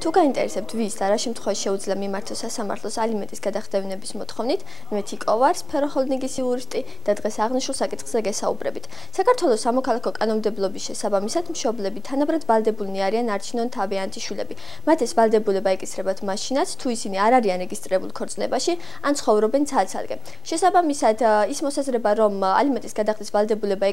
თუ გაინტერესებთ ვის და რა შემთხვევაში შეუძლია მიმართოს სასამართლოს ალიმენტის გადახდევნების მოთხოვნით, მე თიკო ვარ, სფერო ჰოლდინგის იურისტი და დღეს აღნიშნულ საკითხზე გესაუბრებით. საქართველოს სამოქალაქო კანონმდებლობის შესაბამისად, მშობლები თანაბრად ვალდებულნი არიან არჩინონ თავიანთი შვილები. მათ ეს ვალდებულება ეკისრებათ მაშინაც, თუ ისინი არ არიან რეგისტრირებულ ქორწინებაში ან ცხოვრობენ ცალ-ცალკე. შესაბამისად, ის მოსაზრება, რომ ალიმენტის გადახდის ვალდებულება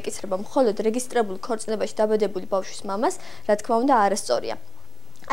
ეკისრება მხოლოდ რეგისტრირებულ ქორწინებაში დაბადებული ბავშვის მამას, რა თქმა უნდა, არასწორია.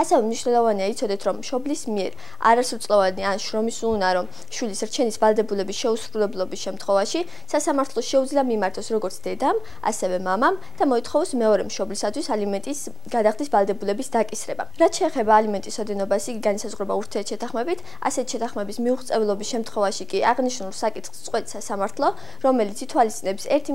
ასევე მნიშვნელოვანია იცოდეთ, რომ შობლის მიერ არასრულწლოვანი ან შრომის უნა, რომ შვილის რჩენის ვალდებულების შეუსრულებლობის შემთხვევაში სასამართლო შეუძლია მიმართოს როგორც დედამ, ასევე მამამ და მოითხოვოს მეორე მშობლისათვის ალიმენტის გადახდის ვალდებულების დაკისრება. რაც შეეხება ალიმენტის ოდენობას, იგი განისაზღვრება ურთიერთშეთანხმებით, ასეთ შეთანხმების მიუღწევლობის შემთხვევაში კი აღნიშნულ საკითხს წყვეტს სასამართლო, რომელიც ითვალისწინებს ერთი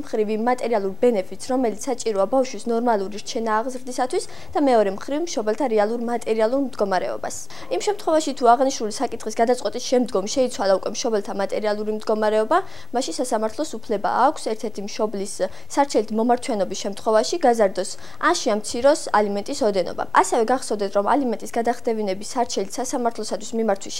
მხრივ მატერიალურ ბენეფიტს, რომელიც საჭიროა ბავშვის ნორმალური რჩენა აღზრდისათვის და მეორე მხრივ მშობელთა რეალურ მატერიალურ მდგომარეობას. იმ შემთხვევაში თუ აღნიშნული საკითხის გადაწყვეტის შემდგომ შეიცვალა უკვე მშობელთა მატერიალური მდგომარეობა, მაშინ სასამართლოს უფლება აქვს ერთ-ერთი მშობლის სარჩელით მომართვენობის შემთხვევაში გაზარდოს ან შეამციროს ალიმენტის ოდენობა. ასევე გახსოვდეთ, რომ ალიმენტის გადახდევინების სარჩელით სასამართლოსათვის მიმართვის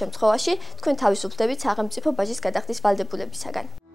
შემთხვევაში თქვენ თავისუფლდებით სახელმწიფო ბაჟის გადახდის ვალდებულებისაგან.